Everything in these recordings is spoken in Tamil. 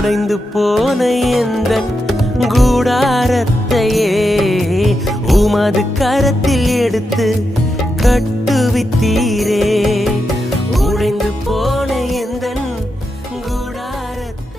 உடைந்து போன எந்த கூடாரத்தையே உமது கரத்தில் எடுத்து கட்டுவித்தீரே. உடைந்து போன எந்த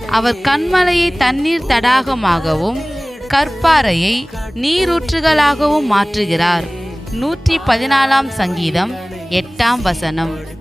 அவர் கண்மலையை தண்ணீர் தடாகமாகவும் கற்பாறையை நீரூற்றுகளாகவும் மாற்றுகிறார். நூற்றி பதினாலாம் சங்கீதம் எட்டாம் வசனம்.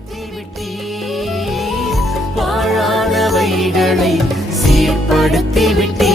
பாழானவைகளை சீர்படுத்தி விட்டீ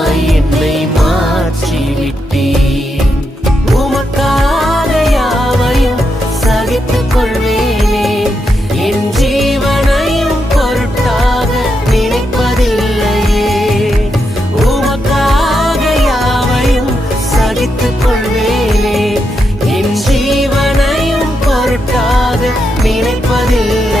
பொருட்டாக நினைப்பதில்லையே நீ தந்த